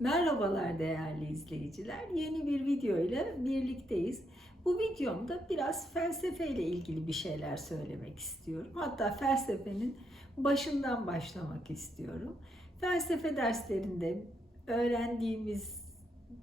Merhabalar değerli izleyiciler. Yeni bir video ile birlikteyiz. Bu videomda biraz felsefe ile ilgili bir şeyler söylemek istiyorum. Hatta felsefenin başından başlamak istiyorum. Felsefe derslerinde öğrendiğimiz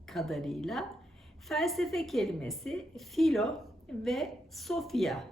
kadarıyla felsefe kelimesi filo ve sofia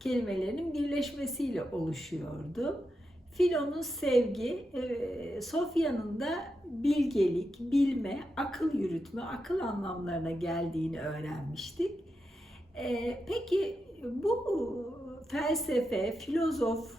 kelimelerinin birleşmesiyle oluşuyordu. Filonun sevgi, e, Sofya'nın da bilgelik, bilme, akıl yürütme, akıl anlamlarına geldiğini öğrenmiştik. E, Peki bu felsefe, filozof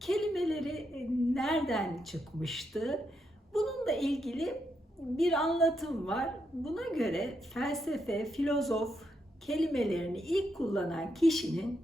kelimeleri nereden çıkmıştı? Bununla ilgili bir anlatım var. Buna göre felsefe, filozof kelimelerini ilk kullanan kişinin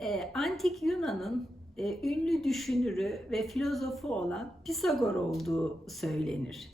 e, antik Yunan'ın e, ünlü düşünürü ve filozofu olan Pisagor olduğu söylenir.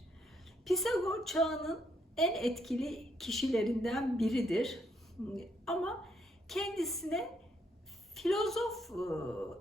Pisagor çağının en etkili kişilerinden biridir. Ama kendisine filozof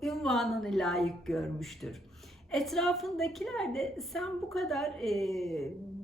e, ünvanını layık görmüştür. Etrafındakiler de sen bu kadar e,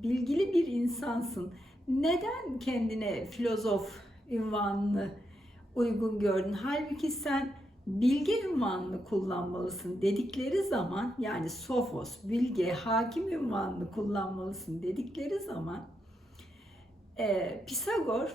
bilgili bir insansın. Neden kendine filozof ünvanını uygun gördün? Halbuki sen bilge ünvanını kullanmalısın dedikleri zaman yani sofos, bilge, hakim ünvanını kullanmalısın dedikleri zaman e, Pisagor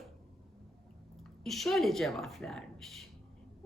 şöyle cevap vermiş.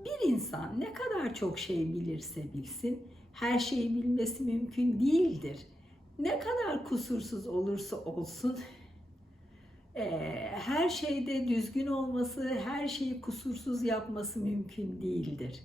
Bir insan ne kadar çok şey bilirse bilsin, her şeyi bilmesi mümkün değildir. Ne kadar kusursuz olursa olsun, e, her şeyde düzgün olması, her şeyi kusursuz yapması mümkün değildir.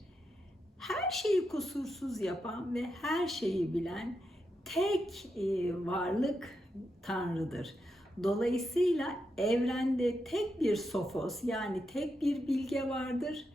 Her şeyi kusursuz yapan ve her şeyi bilen tek e, varlık Tanrı'dır. Dolayısıyla evrende tek bir sofos yani tek bir bilge vardır.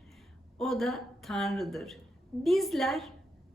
O da Tanrı'dır. Bizler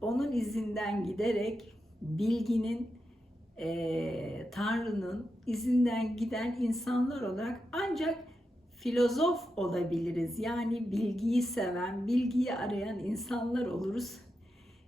onun izinden giderek bilginin, e, Tanrı'nın izinden giden insanlar olarak ancak filozof olabiliriz. Yani bilgiyi seven, bilgiyi arayan insanlar oluruz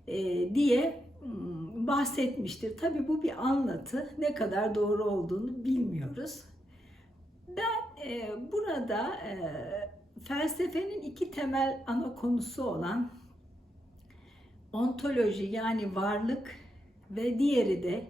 e, diye hmm, bahsetmiştir. Tabi bu bir anlatı. Ne kadar doğru olduğunu bilmiyoruz. Ben e, burada e, felsefenin iki temel ana konusu olan ontoloji yani varlık ve diğeri de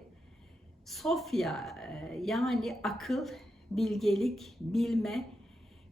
sofya yani akıl, bilgelik, bilme,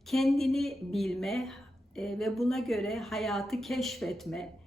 kendini bilme e, ve buna göre hayatı keşfetme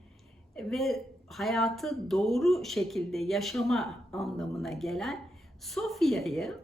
ve hayatı doğru şekilde yaşama anlamına gelen Sofya'yı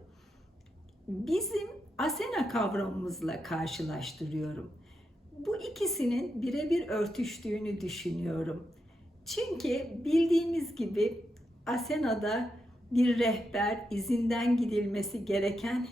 bizim Asena kavramımızla karşılaştırıyorum. Bu ikisinin birebir örtüştüğünü düşünüyorum. Çünkü bildiğimiz gibi Asena'da bir rehber, izinden gidilmesi gereken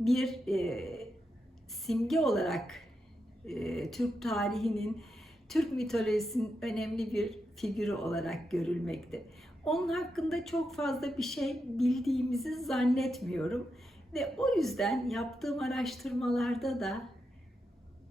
bir e, simge olarak e, Türk tarihinin, Türk mitolojisinin önemli bir figürü olarak görülmekte. Onun hakkında çok fazla bir şey bildiğimizi zannetmiyorum ve o yüzden yaptığım araştırmalarda da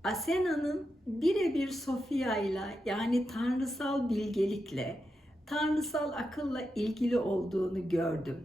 Asena'nın birebir Sofia ile yani tanrısal bilgelikle, tanrısal akılla ilgili olduğunu gördüm.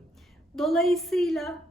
Dolayısıyla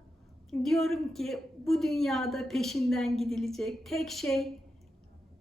diyorum ki bu dünyada peşinden gidilecek tek şey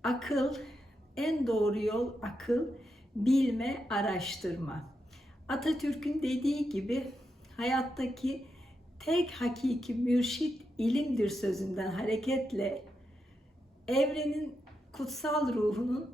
akıl, en doğru yol akıl, bilme, araştırma. Atatürk'ün dediği gibi hayattaki tek hakiki mürşit ilimdir sözünden hareketle evrenin kutsal ruhunun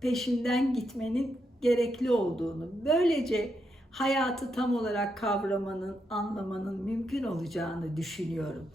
peşinden gitmenin gerekli olduğunu, böylece hayatı tam olarak kavramanın, anlamanın mümkün olacağını düşünüyorum.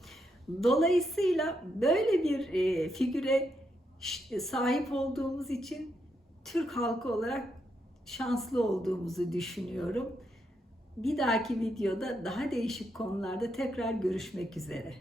Dolayısıyla böyle bir e, figüre sahip olduğumuz için Türk halkı olarak şanslı olduğumuzu düşünüyorum. Bir dahaki videoda daha değişik konularda tekrar görüşmek üzere.